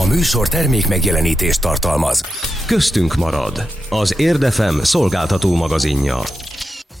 A műsor termék megjelenítést tartalmaz. Köztünk marad. Az Érdefem szolgáltató magazinja.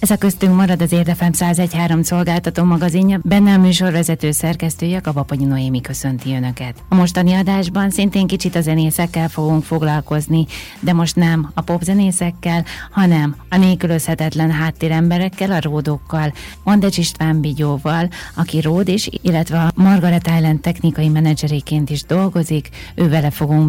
Ez a köztünk marad az Érdefem 1013 szolgáltató magazinja, benne a műsorvezető szerkesztője, Vaponyi Noémi köszönti Önöket. A mostani adásban szintén kicsit a zenészekkel fogunk foglalkozni, de most nem a popzenészekkel, hanem a nélkülözhetetlen háttéremberekkel, a ródókkal, Mondecs István Bigyóval, aki ród is, illetve a Margaret Island technikai menedzseréként is dolgozik, ővele fogunk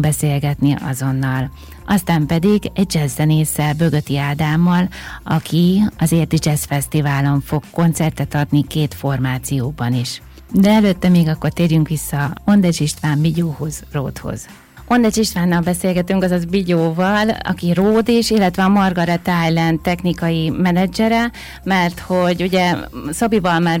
beszélgetni azonnal aztán pedig egy jazzzenésszel, Bögöti Ádámmal, aki az Érti Jazz Fesztiválon fog koncertet adni két formációban is. De előtte még akkor térjünk vissza Ondecs István Bigyóhoz, Ródhoz. Ondecs Istvánnal beszélgetünk, azaz Bigyóval, aki Ród is, illetve a Margaret Island technikai menedzsere, mert hogy ugye Szabival már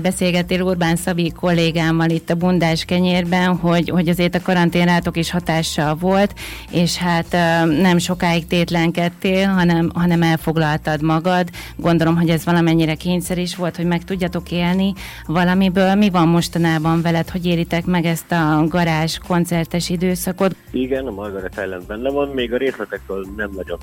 beszélgettél, Urbán Szabi kollégámmal itt a Bundás kenyérben, hogy, hogy azért a karanténátok is hatással volt, és hát nem sokáig tétlenkedtél, hanem, hanem elfoglaltad magad. Gondolom, hogy ez valamennyire kényszer is volt, hogy meg tudjatok élni valamiből. Mi van mostanában veled, hogy éritek meg ezt a garázs koncertes időszakot? Igen, igen, a Margaret Island benne van, még a részletekről nem nagyon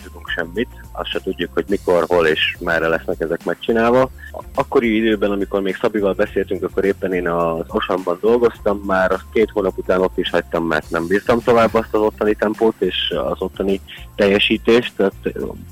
tudunk semmit, azt se tudjuk, hogy mikor, hol és merre lesznek ezek megcsinálva. Akkori időben, amikor még Szabival beszéltünk, akkor éppen én az Osamban dolgoztam, már két hónap után ott is hagytam, mert nem bírtam tovább azt az ottani tempót és az ottani teljesítést, tehát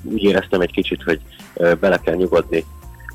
úgy éreztem egy kicsit, hogy bele kell nyugodni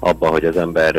abba, hogy az ember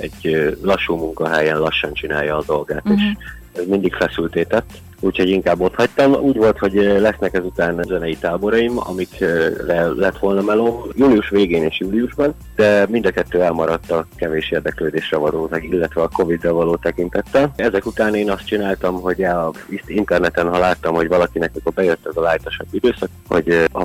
egy lassú munkahelyen lassan csinálja a dolgát, uh-huh. és mhm. ez mindig feszültétett úgyhogy inkább ott hagytam. Úgy volt, hogy lesznek ezután zenei táboraim, amikre lett volna melóm július végén és júliusban, de mind a kettő elmaradt a kevés érdeklődésre való, illetve a Covid-ra való tekintettel. Ezek után én azt csináltam, hogy a interneten, ha láttam, hogy valakinek akkor bejött ez a lájtosabb időszak, hogy ha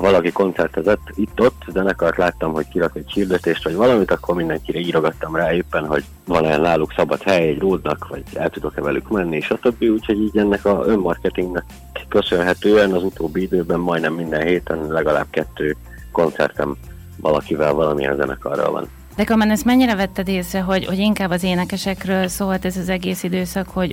valaki koncertezett itt-ott, zenekart láttam, hogy kirak egy hirdetést vagy valamit, akkor mindenkire írogattam rá éppen, hogy van-e náluk szabad hely egy ródnak, vagy el tudok-e velük menni, és a többi, úgyhogy így ennek a önmarketingnek köszönhetően az utóbbi időben majdnem minden héten legalább kettő koncertem valakivel valamilyen zenekarral van. De Kamen, ezt mennyire vetted észre, hogy, hogy inkább az énekesekről szólt ez az egész időszak, hogy,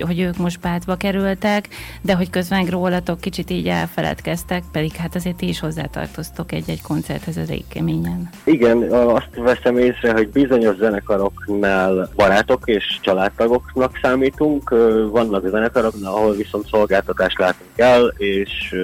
hogy ők most pártba kerültek, de hogy közben rólatok kicsit így elfeledkeztek, pedig hát azért ti is hozzátartoztok egy-egy koncerthez elég keményen. Igen, azt veszem észre, hogy bizonyos zenekaroknál barátok és családtagoknak számítunk, vannak zenekarok, ahol viszont szolgáltatást látunk el, és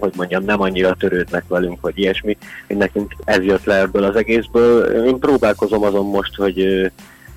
hogy mondjam, nem annyira törődnek velünk, vagy ilyesmi. Én nekünk ez jött le ebből az egészből. Én próbálkozom azon most, hogy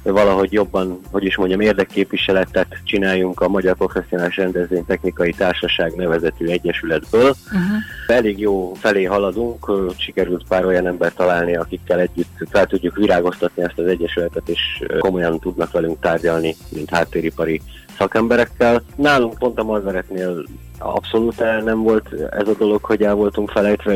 valahogy jobban, hogy is mondjam, érdekképviseletet csináljunk a Magyar Professzionális Rendezvény Technikai Társaság nevezetű egyesületből. Uh-huh. Elég jó felé haladunk, sikerült pár olyan ember találni, akikkel együtt fel tudjuk virágoztatni ezt az egyesületet, és komolyan tudnak velünk tárgyalni, mint háttéripari szakemberekkel. Nálunk pont a Margaretnél abszolút el nem volt ez a dolog, hogy el voltunk felejtve,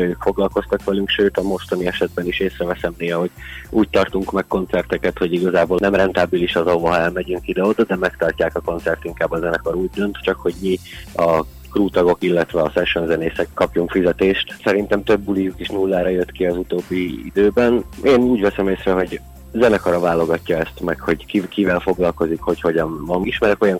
ők foglalkoztak velünk, sőt a mostani esetben is észreveszem néha, hogy úgy tartunk meg koncerteket, hogy igazából nem rentábilis az, ahova elmegyünk ide-oda, de megtartják a koncert, inkább a zenekar úgy dönt, csak hogy mi a krútagok, illetve a session zenészek kapjunk fizetést. Szerintem több buliuk is nullára jött ki az utóbbi időben. Én úgy veszem észre, hogy zenekara válogatja ezt meg, hogy ki, kivel foglalkozik, hogy hogyan van. Ismerek olyan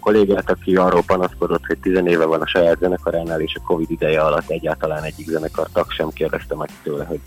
kollégát, aki arról panaszkodott, hogy 10 éve van a saját zenekaránál, és a Covid ideje alatt egyáltalán egyik zenekartag sem kérdezte meg tőle, hogy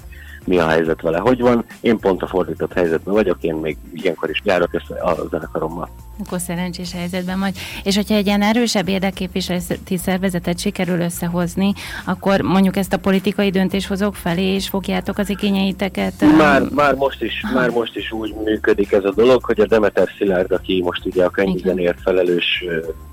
mi a helyzet vele, hogy van. Én pont a fordított helyzetben vagyok, én még ilyenkor is járok össze a zenekarommal. Akkor szerencsés helyzetben vagy. És hogyha egy ilyen erősebb érdekképviseleti szervezetet sikerül összehozni, akkor mondjuk ezt a politikai döntéshozók felé és fogjátok az igényeiteket? Már, már, most is, már most is úgy működik ez a dolog, hogy a Demeter Szilárd, aki most ugye a könyvzenért felelős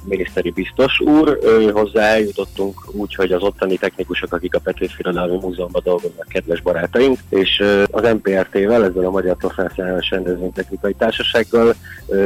miniszteri biztos úr, ő hozzá eljutottunk úgy, hogy az ottani technikusok, akik a Petőfi Irodalmi Múzeumban dolgoznak, kedves barátaink, és az MPRT-vel, ezzel a Magyar Professzionális Rendezvénytechnikai Társasággal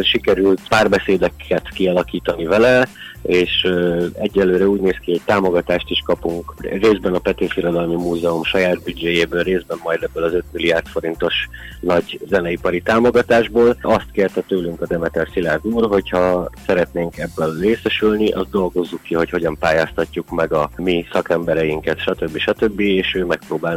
sikerült párbeszédeket kialakítani vele, és egyelőre úgy néz ki, hogy támogatást is kapunk részben a Petőfi Irodalmi Múzeum saját büdzséjéből, részben majd ebből az 5 milliárd forintos nagy zeneipari támogatásból. Azt kérte tőlünk a Demeter Szilárd úr, hogyha szeretnénk ebből részesülni, azt dolgozzuk ki, hogy hogyan pályáztatjuk meg a mi szakembereinket, stb. stb. és ő megpróbál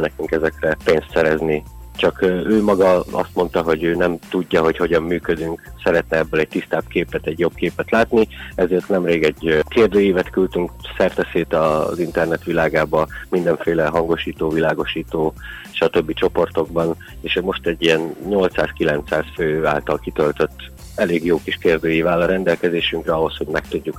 nekünk ezekre pénzt szerezni csak ő maga azt mondta, hogy ő nem tudja, hogy hogyan működünk, szeretne ebből egy tisztább képet, egy jobb képet látni, ezért nemrég egy kérdőívet küldtünk szerteszét az internet világába, mindenféle hangosító, világosító, stb. csoportokban, és most egy ilyen 800-900 fő által kitöltött elég jó kis kérdőív áll a rendelkezésünkre ahhoz, hogy meg tudjuk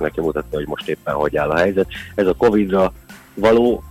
neki mutatni, hogy most éppen hogy áll a helyzet. Ez a Covid-ra való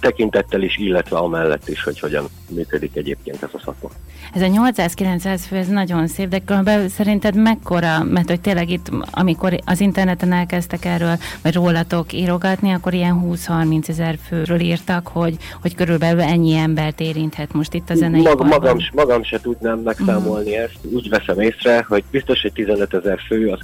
tekintettel is, illetve amellett is, hogy hogyan működik egyébként ez a szakma. Ez a 800-900 fő, ez nagyon szép, de körülbelül szerinted mekkora, mert hogy tényleg itt, amikor az interneten elkezdtek erről, vagy rólatok írogatni, akkor ilyen 20-30 ezer főről írtak, hogy, hogy körülbelül ennyi embert érinthet most itt a zenei Mag, magam, magam se tudnám megszámolni uh-huh. ezt. Úgy veszem észre, hogy biztos, hogy 15 ezer fő, az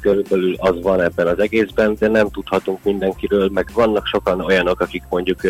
körülbelül az van ebben az egészben, de nem tudhatunk mindenkiről, meg vannak sokan olyanok, akik mondjuk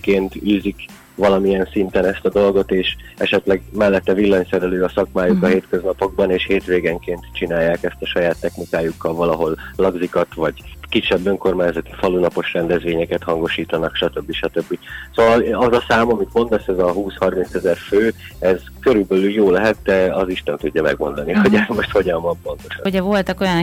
hobbiként űzik valamilyen szinten ezt a dolgot, és esetleg mellette villanyszerelő a szakmájuk uh-huh. a mhm. hétköznapokban, és hétvégenként csinálják ezt a saját technikájukkal valahol lagzikat, vagy kisebb önkormányzati falunapos rendezvényeket hangosítanak, stb. stb. Szóval az a szám, amit mondasz, ez a 20-30 ezer fő, ez körülbelül jó lehet, de az Isten tudja megmondani, uh-huh. hogy ez most hogyan van pontosan. Ugye voltak olyan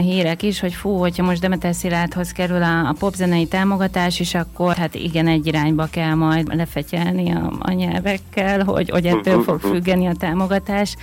hírek is, hogy fú, hogyha most Demeter Szilárdhoz kerül a, a popzenei támogatás is, akkor hát igen, egy irányba kell majd lefetyelni a, a nyelvekkel, hogy, hogy ettől fog függeni a támogatás.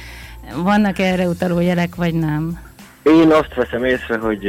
Vannak erre utaló jelek, vagy nem? Én azt veszem észre, hogy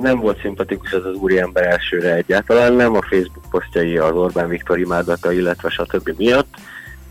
nem volt szimpatikus ez az úriember elsőre egyáltalán, nem a Facebook posztjai az Orbán Viktor imádata, illetve stb. miatt,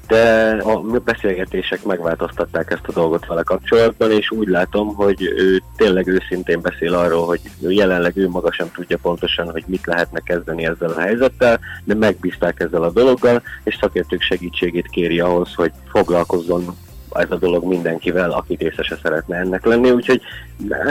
de a beszélgetések megváltoztatták ezt a dolgot vele kapcsolatban, és úgy látom, hogy ő tényleg őszintén beszél arról, hogy jelenleg ő maga sem tudja pontosan, hogy mit lehetne kezdeni ezzel a helyzettel, de megbízták ezzel a dologgal, és szakértők segítségét kéri ahhoz, hogy foglalkozzon ez a dolog mindenkivel, aki részese szeretne ennek lenni, úgyhogy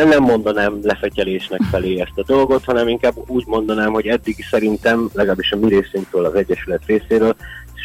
nem mondanám lefetyelésnek felé ezt a dolgot, hanem inkább úgy mondanám, hogy eddig szerintem, legalábbis a mi részünkről, az Egyesület részéről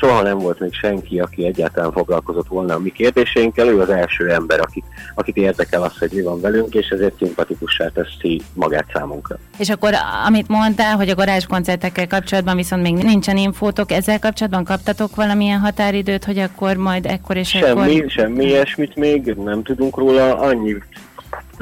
soha nem volt még senki, aki egyáltalán foglalkozott volna a mi kérdéseinkkel, ő az első ember, akit, akit érdekel az, hogy mi van velünk, és ezért szimpatikussá teszi magát számunkra. És akkor, amit mondtál, hogy a garázskoncertekkel kapcsolatban viszont még nincsen infótok, ezzel kapcsolatban kaptatok valamilyen határidőt, hogy akkor majd ekkor és semmi, ekkor... Semmi ilyesmit még nem tudunk róla, annyi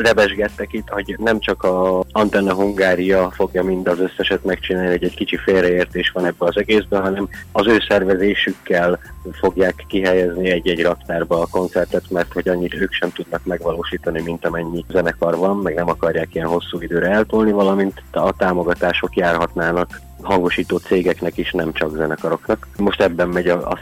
rebesgettek itt, hogy nem csak a Antenna Hungária fogja mind az összeset megcsinálni, hogy egy kicsi félreértés van ebbe az egészben, hanem az ő szervezésükkel fogják kihelyezni egy-egy raktárba a koncertet, mert hogy annyit ők sem tudnak megvalósítani, mint amennyi zenekar van, meg nem akarják ilyen hosszú időre eltolni, valamint a támogatások járhatnának hangosító cégeknek is, nem csak zenekaroknak. Most ebben megy a, azt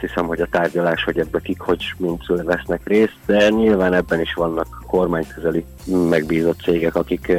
hiszem, hogy a tárgyalás, hogy ebbe kik hogy mint vesznek részt, de nyilván ebben is vannak kormányközeli megbízott cégek, akik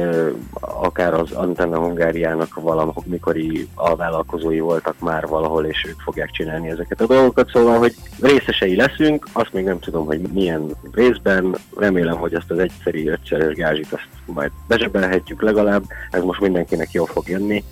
akár az Antenna Hungáriának valamikor mikori alvállalkozói voltak már valahol, és ők fogják csinálni ezeket a dolgokat, szóval, hogy részesei leszünk, azt még nem tudom, hogy milyen részben, remélem, hogy azt az egyszerű ötszeres gázsit azt majd bezsebelhetjük legalább, ez most mindenkinek jól fog jönni,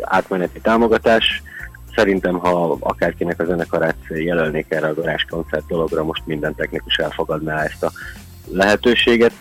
átmeneti támogatás, szerintem, ha akárkinek a zenekarát jelölnék erre a garázskoncert dologra, most minden technikus elfogadná ezt a lehetőséget.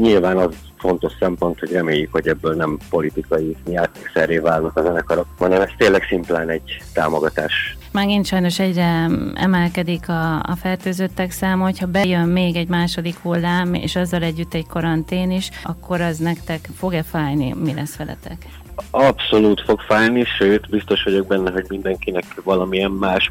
Nyilván az fontos szempont, hogy reméljük, hogy ebből nem politikai játékszeré válnak a zenekarok, hanem ez tényleg szimplán egy támogatás. Megint sajnos egyre emelkedik a, a fertőzöttek száma, hogyha bejön még egy második hullám, és azzal együtt egy karantén is, akkor az nektek fog-e fájni? Mi lesz veletek? Abszolút fog fájni, sőt, biztos vagyok benne, hogy mindenkinek valamilyen más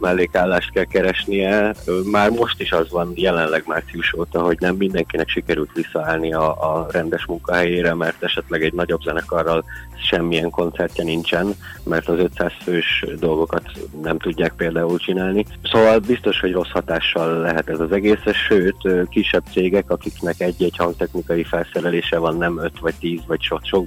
mellékállást kell keresnie. Már most is az van jelenleg március óta, hogy nem mindenkinek sikerült visszaállni a, a rendes munkahelyére, mert esetleg egy nagyobb zenekarral semmilyen koncertje nincsen, mert az 500 fős dolgokat nem tudják például csinálni. Szóval biztos, hogy rossz hatással lehet ez az egész, sőt, kisebb cégek, akiknek egy-egy hangtechnikai felszerelése van, nem 5 vagy 10 vagy sok, sok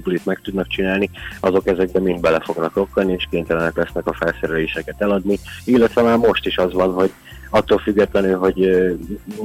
bulit meg tudnak csinálni, azok ezekben mind bele fognak okkani, és kénytelenek lesznek a felszereléseket eladni, illetve már most is az van, hogy attól függetlenül, hogy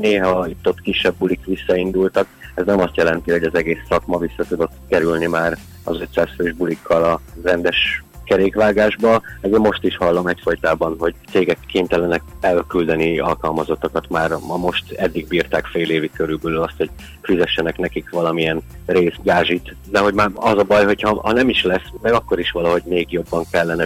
néha itt ott kisebb bulik visszaindultak, ez nem azt jelenti, hogy az egész szakma vissza tudott kerülni már az 500 fős bulikkal a rendes kerékvágásba. Ezzel most is hallom egyfajtában, hogy cégek kénytelenek elküldeni alkalmazottakat már ma most eddig bírták fél évig körülbelül azt, hogy fizessenek nekik valamilyen részgázsit. De hogy már az a baj, hogy ha, ha nem is lesz, meg akkor is valahogy még jobban kellene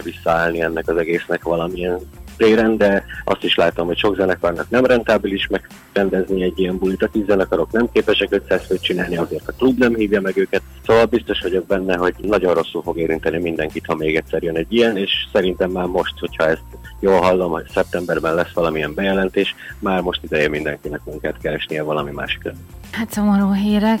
visszaállni ennek az egésznek valamilyen téren, de azt is látom, hogy sok zenekarnak nem rentábilis megrendezni egy ilyen bulit, a tíz zenekarok nem képesek 500 főt csinálni, azért a klub nem hívja meg őket, szóval biztos vagyok benne, hogy nagyon rosszul fog érinteni mindenkit, ha még egyszer jön egy ilyen, és szerintem már most, hogyha ezt jól hallom, hogy szeptemberben lesz valamilyen bejelentés, már most ideje mindenkinek munkát keresnie valami másikra. Hát szomorú hírek,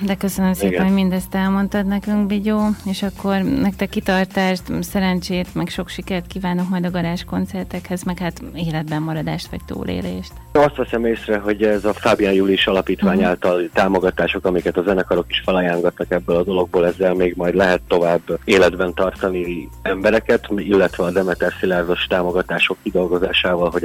de köszönöm szépen, Igen. hogy mindezt elmondtad nekünk, Bigyó, és akkor nektek kitartást, szerencsét, meg sok sikert kívánok majd a garázs koncertekhez, meg hát életben maradást vagy túlélést. Azt veszem észre, hogy ez a Fábián Julis alapítvány uh-huh. által támogatások, amiket a zenekarok is felajánlottak ebből a dologból, ezzel még majd lehet tovább életben tartani embereket, illetve a Demeter Szilárdos támogatások kidolgozásával, hogy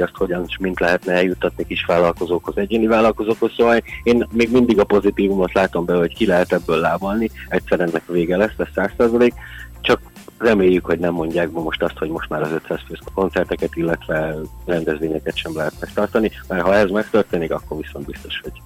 azt hogyan és mint lehetne eljuttatni kis vállalkozókhoz, egyéni vállalkozókhoz. Szóval én még mindig a pozitívumot látom be, hogy ki lehet ebből lábalni, egyszer ennek vége lesz, lesz 100%, csak reméljük, hogy nem mondják be most azt, hogy most már az 500 fős koncerteket, illetve rendezvényeket sem lehet megtartani, mert ha ez megtörténik, akkor viszont biztos, hogy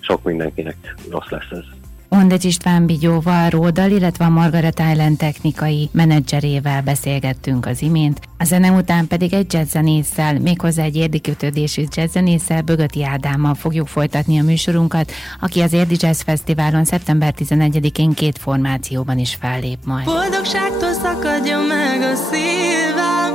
sok mindenkinek rossz lesz ez. Ondecs István Bigyóval, Ródal, illetve a Margaret Island technikai menedzserével beszélgettünk az imént. A zene után pedig egy jazzzenésszel, méghozzá egy érdikötődésű jazzzenésszel, Bögöti Ádámmal fogjuk folytatni a műsorunkat, aki az Érdi Jazz Fesztiválon szeptember 11-én két formációban is fellép majd. Boldogságtól szakadjon meg a szívem,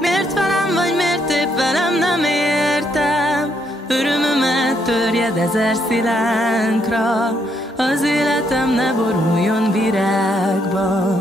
miért velem vagy miért épp velem nem értem, örömömet törjed ezer szilánkra, az életem ne boruljon virágba.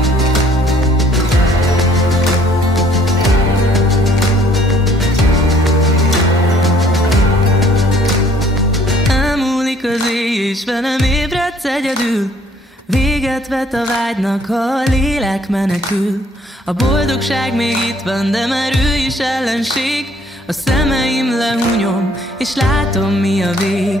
Elmúlik az éj, és velem ébredsz egyedül, Véget vet a vágynak, ha a lélek menekül. A boldogság még itt van, de már ő is ellenség. A szemeim lehunyom, és látom mi a vég.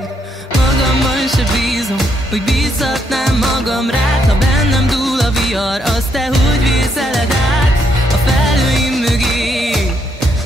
Magamban se bízom, hogy bízhatnám magam rád. Ha bennem dúl a vihar, azt te hogy vészeled át? A felhőim mögé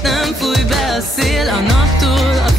Nem fúj be a szél a naptól A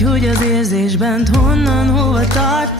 hogy az érzés bent honnan, hova tart?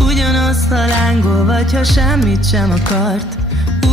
Ugyanazt ha lángol, vagy ha semmit sem akart.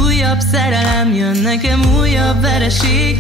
Újabb szerelem jön nekem, újabb vereség.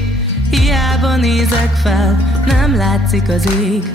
Hiába nézek fel, nem látszik az ég.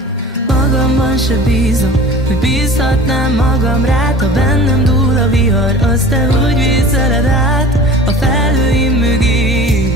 Magamban se bízom, hogy bízhatnám magam rá Ha bennem dúl a vihar, azt te úgy vészeled át. A felhőim mögé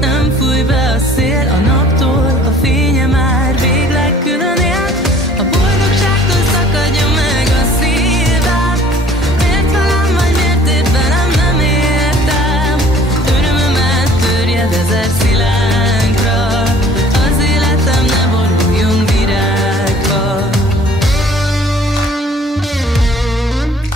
Nem fúj be a szél a naptól, a fénye már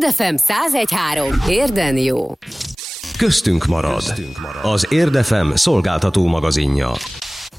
Érdefem 1013. Érden jó. Köztünk marad. Az Érdefem szolgáltató magazinja.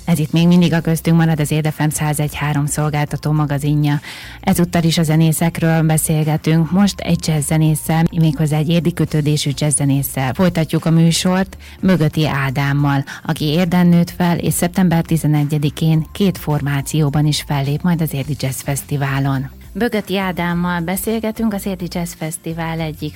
Ez itt még mindig a köztünk marad az Érdefem 101.3 szolgáltató magazinja. Ezúttal is a zenészekről beszélgetünk. Most egy jazz zenésszel, méghozzá egy érdi kötődésű jazz zenésszel. Folytatjuk a műsort Mögöti Ádámmal, aki érden nőtt fel, és szeptember 11-én két formációban is fellép majd az Érdi Jazz Fesztiválon. Bögöti Ádámmal beszélgetünk, az Érdi Jazz Fesztivál egyik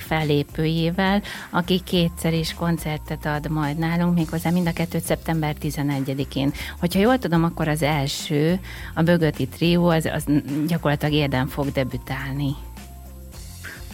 fellépőjével, aki kétszer is koncertet ad majd nálunk, méghozzá mind a kettőt szeptember 11-én. Hogyha jól tudom, akkor az első, a Bögöti Trió, az, az gyakorlatilag érden fog debütálni.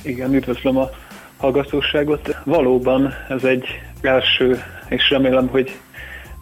Igen, üdvözlöm a hallgatóságot. Valóban ez egy első, és remélem, hogy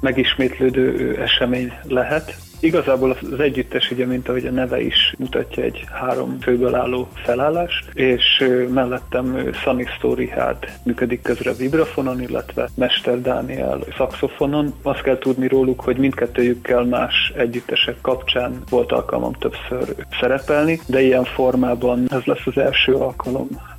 megismétlődő esemény lehet. Igazából az együttes, ugye, mint ahogy a neve is mutatja, egy három főből álló felállás, és mellettem Sunny Story hát működik közre vibrafonon, illetve Mester Dániel szaxofonon. Azt kell tudni róluk, hogy mindkettőjükkel más együttesek kapcsán volt alkalmam többször szerepelni, de ilyen formában ez lesz az első alkalom,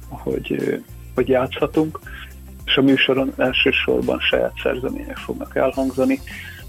hogy, hogy játszhatunk és a műsoron elsősorban saját szerzemények fognak elhangzani.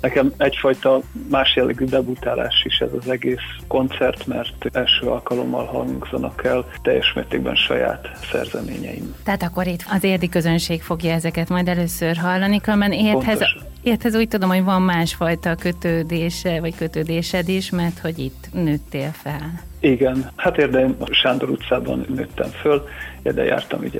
Nekem egyfajta más jellegű debutálás is ez az egész koncert, mert első alkalommal hangzanak el teljes mértékben saját szerzeményeim. Tehát akkor itt az érdi közönség fogja ezeket majd először hallani, különben érthez, érthez úgy tudom, hogy van másfajta kötődése, vagy kötődésed is, mert hogy itt nőttél fel. Igen, hát érdem Sándor utcában nőttem föl, de jártam ugye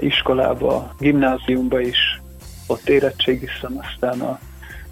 iskolába, gimnáziumba is, ott érettségiztem, aztán a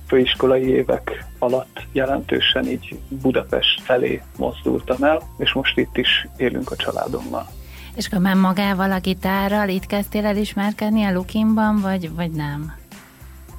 főiskolai évek alatt jelentősen így Budapest felé mozdultam el, és most itt is élünk a családommal. És akkor már magával a gitárral itt kezdtél el ismerkedni a Lukinban, vagy, vagy nem?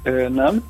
Ö, nem.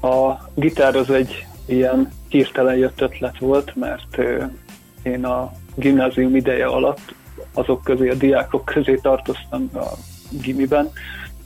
A gitár az egy ilyen hirtelen jött ötlet volt, mert ö, én a gimnázium ideje alatt azok közé, a diákok közé tartoztam a gimiben,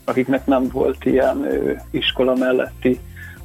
akiknek nem volt ilyen iskola melletti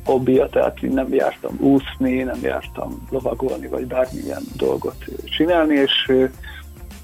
hobbija, tehát én nem jártam úszni, nem jártam lovagolni, vagy bármilyen dolgot csinálni, és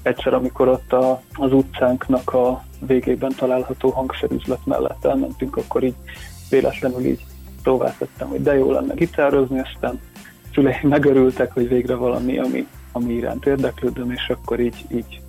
egyszer, amikor ott a, az utcánknak a végében található hangszerüzlet mellett elmentünk, akkor így véletlenül így próbáltattam, hogy de jó lenne gitározni, aztán szüleim megörültek, hogy végre valami, ami, ami iránt érdeklődöm, és akkor így, így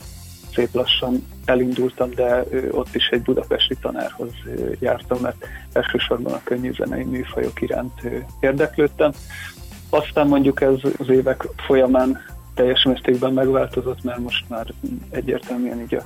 szép lassan elindultam, de ott is egy budapesti tanárhoz jártam, mert elsősorban a könnyű zenei műfajok iránt érdeklődtem. Aztán mondjuk ez az évek folyamán teljes mértékben megváltozott, mert most már egyértelműen így a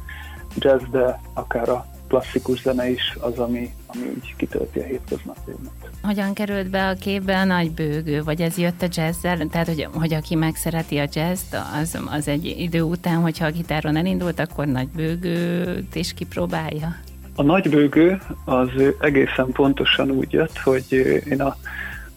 jazz, de akár a klasszikus zene is az, ami, ami úgy kitölti a hétköznapjaimat. Hogyan került be a képbe a nagy bőgő, vagy ez jött a jazzzel? Tehát, hogy, hogy aki megszereti a jazzt, az, az egy idő után, hogyha a gitáron elindult, akkor nagy bőgőt is kipróbálja? A nagy bőgő az egészen pontosan úgy jött, hogy én a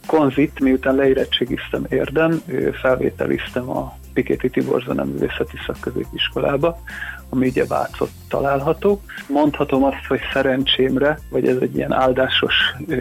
konzit, miután leérettségiztem érdem, felvételiztem a Pikéti Tibor Zeneművészeti Szakközépiskolába, ami ugye Vácot található. Mondhatom azt, hogy szerencsémre, vagy ez egy ilyen áldásos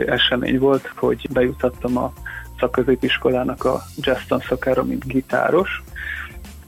esemény volt, hogy bejutattam a szakközépiskolának a jazz tanszakára, mint gitáros,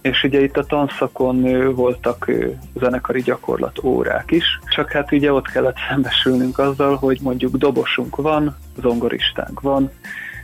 és ugye itt a tanszakon voltak zenekari gyakorlat órák is, csak hát ugye ott kellett szembesülnünk azzal, hogy mondjuk dobosunk van, zongoristánk van,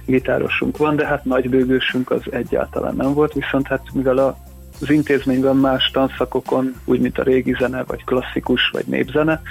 gitárosunk van, de hát nagybőgősünk az egyáltalán nem volt, viszont hát mivel a az intézményben más tanszakokon, úgy mint a régi zene, vagy klasszikus, vagy népzene,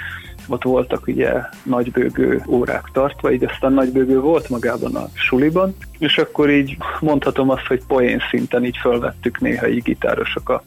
ott voltak ugye nagybőgő órák tartva, így aztán nagybőgő volt magában a suliban, és akkor így mondhatom azt, hogy poén szinten így felvettük néha így gitárosok a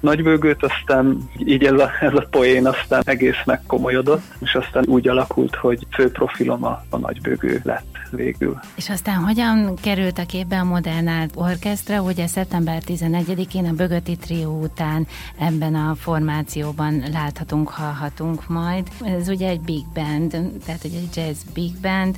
nagybőgőt, aztán így ez a, ez a poén aztán egész megkomolyodott, és aztán úgy alakult, hogy fő profilom a, a nagybőgő lett végül. És aztán hogyan került a képbe a Modern Art Orchestra, ugye szeptember 11-én a Bögöti Trió után ebben a formációban láthatunk, hallhatunk majd. Ez ugye egy big band, tehát egy jazz big band,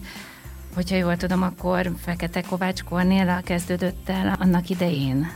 hogyha jól tudom, akkor Fekete Kovács Kornél kezdődött el annak idején.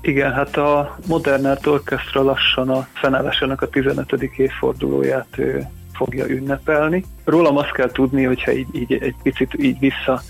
Igen, hát a Modern Art Orchestra lassan a fenállásának a 15. évfordulóját fogja ünnepelni. Rólam azt kell tudni, hogyha így, így egy picit így vissza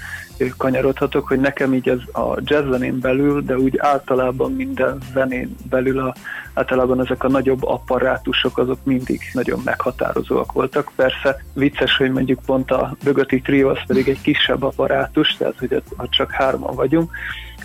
kanyarodhatok, hogy nekem így ez a jazz zenén belül, de úgy általában minden zenén belül a, általában ezek a nagyobb apparátusok azok mindig nagyon meghatározóak voltak. Persze vicces, hogy mondjuk pont a Bögöti Trio az pedig egy kisebb apparátus, tehát hogy ha csak hárman vagyunk,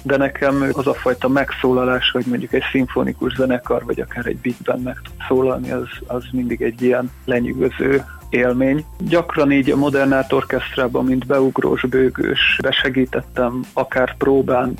de nekem az a fajta megszólalás, hogy mondjuk egy szimfonikus zenekar, vagy akár egy big band meg tud szólalni, az, az mindig egy ilyen lenyűgöző élmény. Gyakran így a Modern Art Orchestrában, mint beugrós, bőgős besegítettem, akár próbán,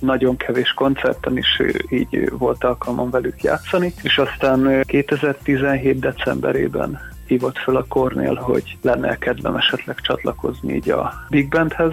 nagyon kevés koncerten is így volt alkalmam velük játszani, és aztán 2017. decemberében hívott fel a Cornél, hogy lenne kedvem esetleg csatlakozni így a Big Bandhez,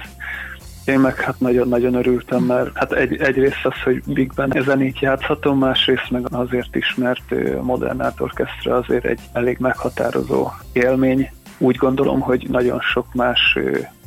én meg hát nagyon-nagyon örültem, mert hát egy, egyrészt az, hogy Big Ben zenét játszhatom, másrészt meg azért is, mert a Modern Art Orchestra azért egy elég meghatározó élmény. Úgy gondolom, hogy nagyon sok más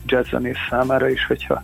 jazzzenész számára is, hogyha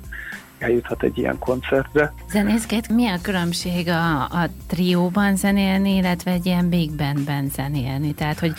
eljuthat egy ilyen koncertre. Zenészként mi a különbség a, a trióban zenélni, illetve egy ilyen big bandben zenélni? Tehát, hogy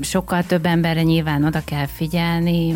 sokkal több emberre nyilván oda kell figyelni,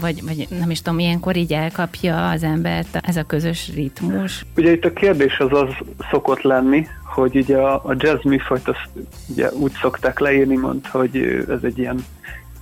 vagy, vagy nem is tudom, ilyenkor így elkapja az embert ez a közös ritmus? Ugye itt a kérdés az az szokott lenni, hogy ugye a, a jazz műfajt azt ugye úgy szokták leírni, mond, hogy ez egy ilyen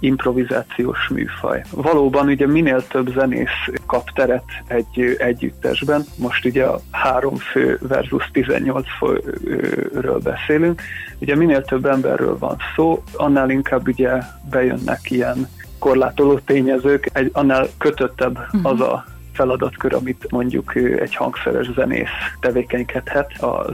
improvizációs műfaj. Valóban ugye minél több zenész kap teret egy együttesben, most ugye a három fő versus 18 főről beszélünk, ugye minél több emberről van szó, annál inkább ugye bejönnek ilyen korlátoló tényezők, egy, annál kötöttebb uh-huh. az a feladatkör, amit mondjuk egy hangszeres zenész tevékenykedhet a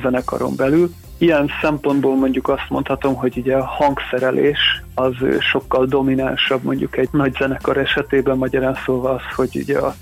zenekaron belül. Ilyen szempontból mondjuk azt mondhatom, hogy ugye a hangszerelés az sokkal dominánsabb mondjuk egy nagy zenekar esetében, magyarán szóval az, hogy ugye a,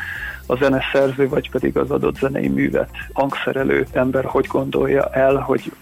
a zeneszerző, vagy pedig az adott zenei művet hangszerelő ember hogy gondolja el, hogy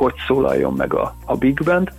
hogy szólaljon meg a, a big band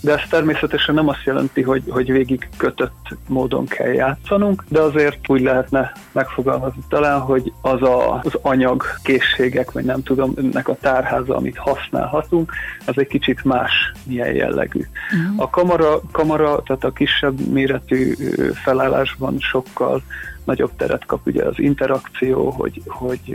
de ez természetesen nem azt jelenti, hogy, hogy végig kötött módon kell játszanunk, de azért úgy lehetne megfogalmazni talán, hogy az a, az anyag, készségek, vagy nem tudom, ennek a tárháza, amit használhatunk, az egy kicsit más milyen jellegű. Uh-huh. A kamara, kamara, tehát a kisebb méretű felállásban sokkal nagyobb teret kap ugye az interakció, hogy, hogy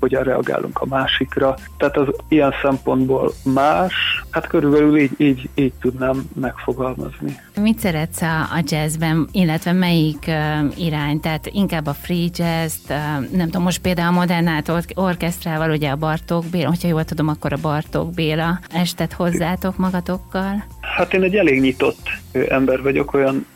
hogyan reagálunk a másikra. Tehát az ilyen szempontból más, hát körülbelül így, így, így tudnám megfogalmazni. Mit szeretsz a, a jazzben, illetve melyik uh, irány? Tehát inkább a free jazz uh, nem tudom, most például a Modernát orkesztrával, ugye a Bartók Béla, hogyha jól tudom, akkor a Bartók Béla estet hozzátok magatokkal? Hát én egy elég nyitott ember vagyok olyan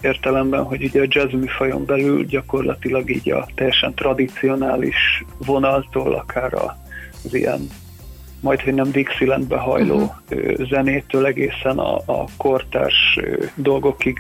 értelemben, hogy ugye a jazz műfajon belül gyakorlatilag így a teljesen tradicionális vonaltól, akár az ilyen majd, hogy nem Dixielandbe hajló uh-huh. zenétől egészen a, a kortárs dolgokig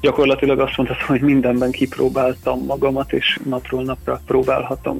gyakorlatilag azt mondhatom, hogy mindenben kipróbáltam magamat, és napról napra próbálhatom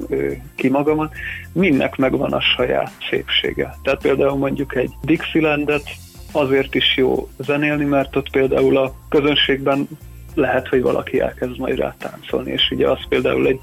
ki magamat. Mindnek megvan a saját szépsége. Tehát például mondjuk egy Dixielandet azért is jó zenélni, mert ott például a közönségben lehet, hogy valaki elkezd majd rá táncolni, és ugye az például egy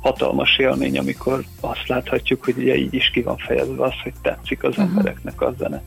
hatalmas élmény, amikor azt láthatjuk, hogy ugye így is ki van fejezve az, hogy tetszik az uh-huh. embereknek a zene.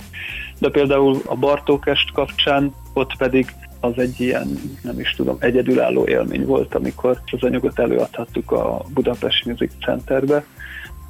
De például a Bartókest kapcsán ott pedig az egy ilyen, nem is tudom, egyedülálló élmény volt, amikor az anyagot előadhattuk a Budapest Music Centerbe,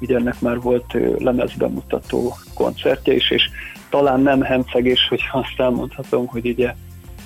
ugye ennek már volt lemezbemutató koncertje is, és talán nem hencegés, hogy azt elmondhatom, hogy ugye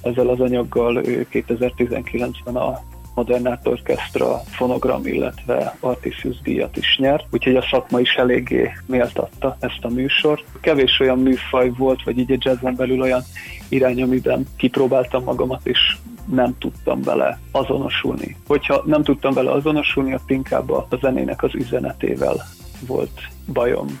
ezzel az anyaggal 2019-ben a Modern Art Orchestra fonogram, illetve Artisius díjat is nyert, úgyhogy a szakma is eléggé méltatta ezt a műsort. Kevés olyan műfaj volt, vagy így a jazzen belül olyan irány, amiben kipróbáltam magamat, és nem tudtam vele azonosulni. Hogyha nem tudtam vele azonosulni, akkor inkább a zenének az üzenetével volt bajom.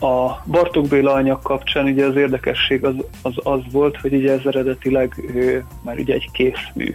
A Bartók Béla anyag kapcsán ugye az érdekesség az az, az volt, hogy ugye ez eredetileg ő, már ugye egy készmű.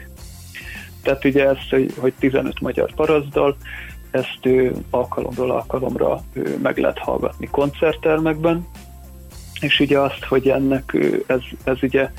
Tehát ugye ezt, hogy, hogy 15 magyar parazdal, ezt ő alkalomról alkalomra ő meg lehet hallgatni koncerttermekben, és ugye azt, hogy ennek ez, ez ugye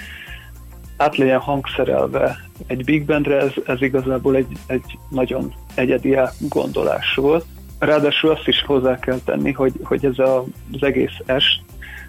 át legyen hangszerelve egy big bandre, ez, ez igazából egy, egy nagyon egyedi gondolás volt. Ráadásul azt is hozzá kell tenni, hogy, hogy ez a, az egész est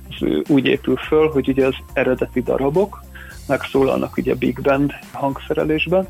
ez úgy épül föl, hogy ugye az eredeti darabok megszólalnak ugye Big Band hangszerelésben,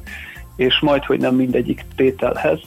és majd, hogy nem mindegyik tételhez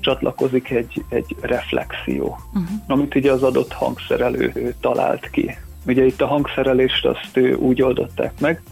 csatlakozik egy, egy reflexió, uh-huh. amit ugye az adott hangszerelő talált ki. Ugye itt a hangszerelést azt úgy oldották meg,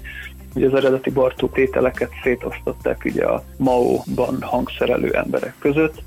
hogy az eredeti Bartó tételeket szétosztották ugye a Mao-ban hangszerelő emberek között,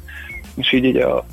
és így ugye a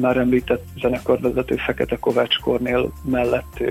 már említett zenekarvezető Fekete Kovács Kornél mellett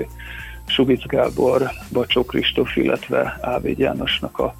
Subic Gábor, Bacsó Kristóf, illetve Ávéd Jánosnak a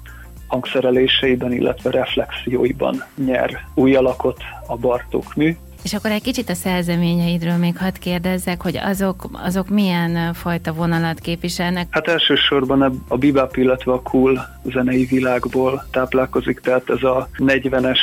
hangszereléseiben, illetve reflexióiban nyer új alakot a Bartók mű. És akkor egy kicsit a szerzeményeidről még hadd kérdezzek, hogy azok, azok milyen fajta vonalat képviselnek? Hát elsősorban a bebop, illetve a cool zenei világból táplálkozik, tehát ez a 40-es,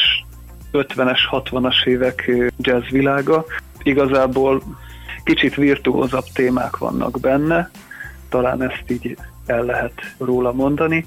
50-es, 60-as évek jazz világa. Igazából kicsit virtuózabb témák vannak benne, talán ezt így el lehet róla mondani,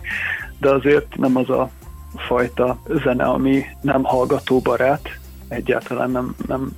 de azért nem az a fajta zene, ami nem hallgatóbarát, egyáltalán nem, nem,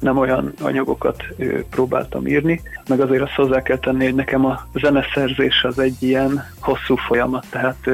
nem olyan anyagokat próbáltam írni, meg azért azt hozzá kell tenni, hogy nekem a zeneszerzés az egy ilyen hosszú folyamat, tehát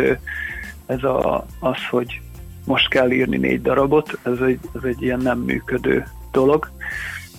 ez a, az, hogy most kell írni négy darabot, ez egy, ez egy ilyen nem működő dolog.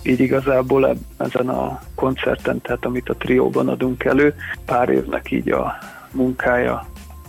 Így igazából ezen a koncerten, tehát amit a trióban adunk elő, pár évnek így a munkája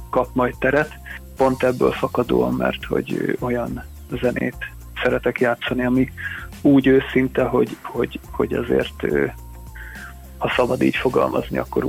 kap majd teret, pont ebből fakadóan, mert hogy olyan zenét szeretek játszani, ami úgy őszinte, hogy, hogy, hogy azért ha szabad így fogalmazni, akkor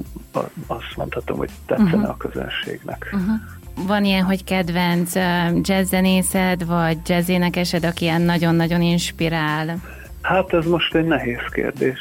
azt mondhatom, hogy tetszene uh-huh. a közönségnek. Uh-huh. Van ilyen, hogy kedvenc jazzzenészed, vagy jazzénekesed, aki ilyen nagyon-nagyon inspirál? Hát ez most egy nehéz kérdés.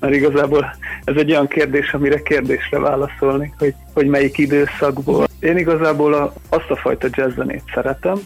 Mert igazából ez egy olyan kérdés, amire kérdésre válaszolni, hogy, hogy melyik időszakból. Én igazából a, azt a fajta jazzzenét szeretem,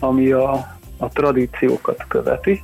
ami a, a tradíciókat követi,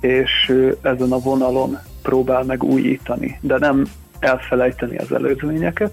és ezen a vonalon próbál meg újítani, de nem elfelejteni az előzményeket,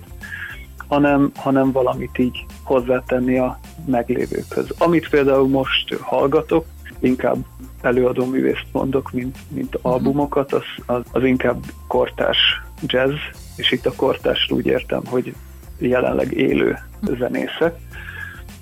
hanem, hanem valamit így hozzátenni a meglévőkhöz. Amit például most hallgatok, inkább előadó művészt mondok, mint, mint mhm. albumokat, az, az, az inkább kortárs jazz, és itt a kortást úgy értem, hogy jelenleg élő mhm. zenészek.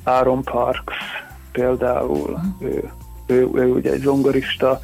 Aaron Parks például, mhm. ő, ő, ő ugye egy zongorista,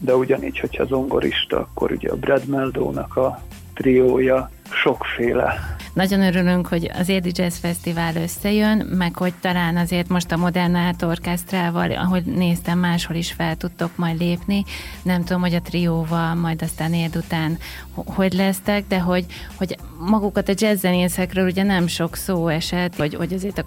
de ugyanígy, hogyha zongorista, akkor ugye a Brad Meldónak a triója, sokféle nagyon örülünk, hogy az Érdi Jazz Fesztivál összejön, meg hogy talán azért most a Modern Art Orchestrával, ahogy néztem, máshol is fel tudtok majd lépni. Nem tudom, hogy a trióval, majd aztán érd után hogy lesztek, de hogy, hogy magukat a jazzzenészekről ugye nem sok szó esett, vagy hogy azért a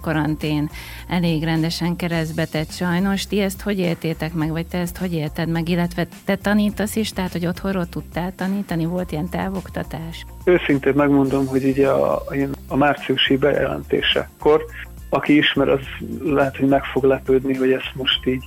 karantén elég rendesen keresztbe tett sajnos. Ti ezt hogy éltétek meg, vagy te ezt hogy élted meg, illetve te tanítasz is, tehát hogy otthonról tudtál tanítani, volt ilyen távoktatás? Őszintén megmondom, hogy ugye a, a márciusi bejelentésekor, aki ismer, az lehet, hogy meg fog lepődni, hogy ezt most így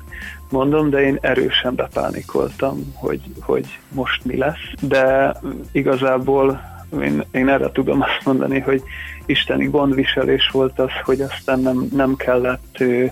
mondom, de én erősen bepánikoltam, hogy, hogy most mi lesz. De igazából én, én erre tudom azt mondani, hogy isteni gondviselés volt az, hogy aztán nem, nem kellett ö,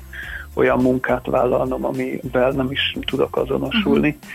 olyan munkát vállalnom, amivel nem is tudok azonosulni. Uh-huh.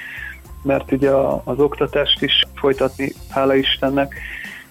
Mert ugye az oktatást is folytatni, hála Istennek,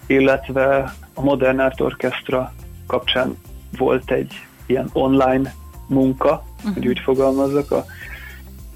illetve a Modern Art Orchestra kapcsán volt egy ilyen online munka, uh-huh. hogy úgy fogalmazzak, a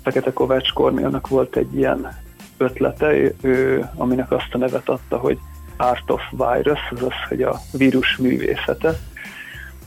Fekete Kovács Kornélnak volt egy ilyen ötlete, ő, aminek azt a nevet adta, hogy Art of Virus, azaz, hogy a vírus művészete,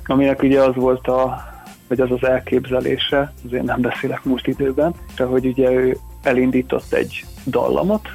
aminek ugye az volt a, vagy az az elképzelése, azért nem beszélek múlt időben, de hogy ugye ő elindított egy dallamot,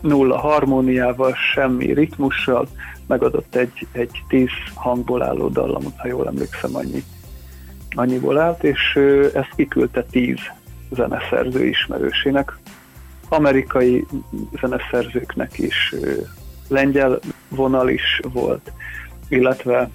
nulla harmóniával, semmi ritmussal, megadott egy, egy tíz hangból álló dallamot, ha jól emlékszem, annyi, annyiból állt, és ezt kiküldte tíz zeneszerző ismerősének, amerikai zeneszerzőknek is, lengyel vonal is volt, illetve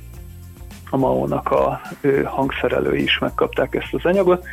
a Mao-nak a hangszerelői is megkapták ezt az anyagot,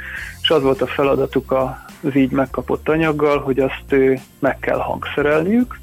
és az volt a feladatuk az így megkapott anyaggal, hogy azt meg kell hangszerelniük,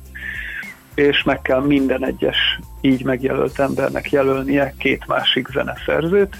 és meg kell minden egyes így megjelölt embernek jelölnie két másik zeneszerzőt,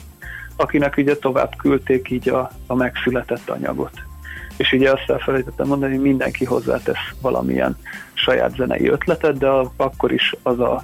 akinek ugye tovább küldték így a, a megszületett anyagot. És ugye azt elfelejtettem mondani, hogy mindenki hozzátesz valamilyen saját zenei ötletet, de akkor is az a,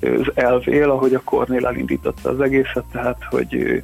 az elv él, ahogy a Kornél elindította az egészet, tehát hogy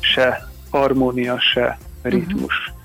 se harmónia, se ritmus. Uh-huh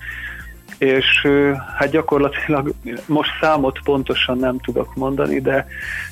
és hát gyakorlatilag most számot pontosan nem tudok mondani, de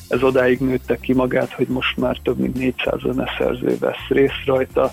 ez odáig nőtte ki magát, hogy most már több mint 400 zeneszerző vesz részt rajta.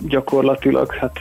Gyakorlatilag hát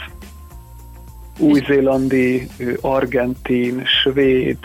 új-zélandi, argentin, svéd,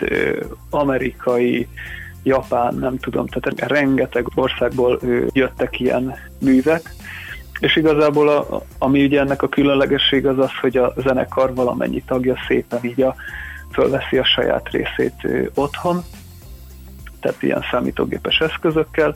amerikai, japán, nem tudom, tehát rengeteg országból jöttek ilyen művek, és igazából a, ami ugye ennek a különlegesség az az, hogy a zenekar valamennyi tagja szépen így a, fölveszi a saját részét otthon, tehát ilyen számítógépes eszközökkel,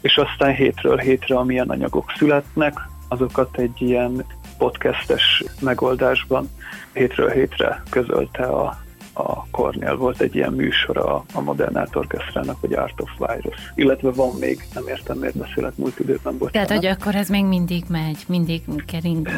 és aztán hétről hétre, amilyen anyagok születnek, azokat egy ilyen podcastes megoldásban hétről hétre közölte a, a Cornél volt egy ilyen műsor a, Modern Art Orchestrának, hogy Art of Virus. Illetve van még, nem értem, miért beszélek múlt időben, bocsánat. Tehát, hogy akkor ez még mindig megy, mindig kering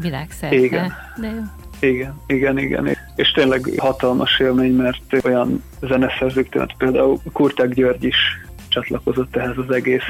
világszerte. Igen. De jó. Igen, igen, igen. És tényleg hatalmas élmény, mert olyan zeneszerzők, tehát például Kurták György is csatlakozott ehhez az egész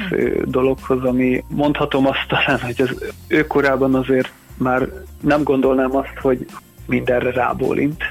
dologhoz, ami mondhatom azt talán, hogy az ő korában azért már nem gondolnám azt, hogy mindenre rábólint,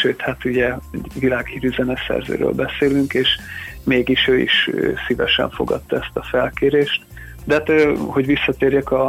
sőt, hát ugye világhírű zeneszerzőről beszélünk, és mégis ő is szívesen fogadta ezt a felkérést. De hát, hogy visszatérjek a,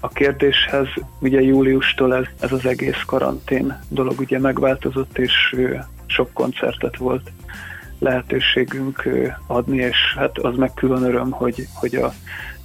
a kérdéshez, ugye júliustól ez, ez az egész karantén dolog ugye megváltozott, és sok koncertet volt lehetőségünk adni, és hát az meg külön öröm, hogy, hogy a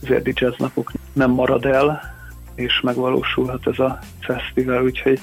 Zerdi Jazz napok nem marad el, és megvalósulhat ez a fesztivál, úgyhogy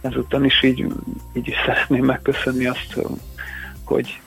ezután is így, így is szeretném megköszönni azt, hogy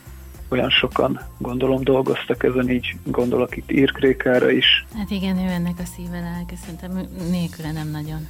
olyan sokan gondolom dolgoztak ezen, így gondolok itt Írkrékára is. Hát igen, ő ennek a szívvel elköszöntem, nélküle nem nagyon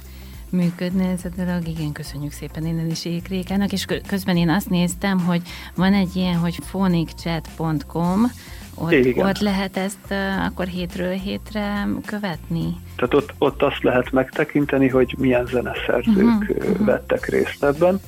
működne ez a dolog. Igen, köszönjük szépen innen is Írkrékának, és közben én azt néztem, hogy van egy ilyen, hogy phonicchat.com, ott, Igen. ott lehet ezt akkor hétről hétre követni? Tehát ott, ott azt lehet megtekinteni, hogy milyen zeneszerzők uh-huh, uh-huh. vettek részt ebben.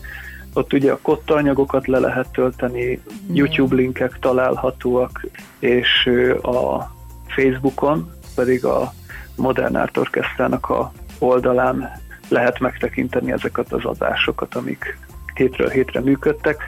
Ott ugye a kotta anyagokat le lehet tölteni, YouTube linkek találhatóak, és a Facebookon pedig a Modern Art Orchestrának a oldalán lehet megtekinteni ezeket az adásokat, amik hétről hétre működtek.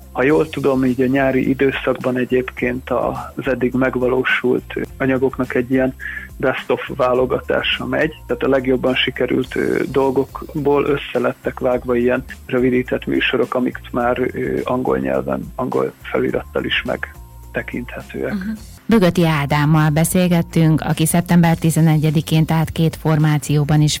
Ha jól tudom, így a nyári időszakban egyébként az eddig megvalósult anyagoknak egy ilyen best-of válogatása megy, tehát a legjobban sikerült dolgokból összelettek vágva ilyen rövidített műsorok, amik már angol nyelven, angol felirattal is megtekinthetőek. Uh-huh. Bögöti Ádámmal beszélgettünk, aki szeptember 11-én tehát két formációban is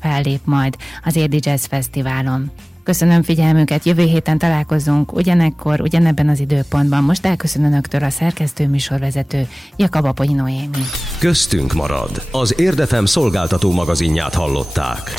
fellép majd az Érdi Jazz Fesztiválon. Köszönöm figyelmüket, jövő héten találkozunk ugyanekkor, ugyanebben az időpontban. Most elköszön önöktől a szerkesztő műsorvezető Jakab Aponyi Noémi. Köztünk marad. Az Érdefem szolgáltató magazinját hallották.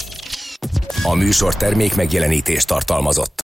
A műsor termék megjelenítést tartalmazott.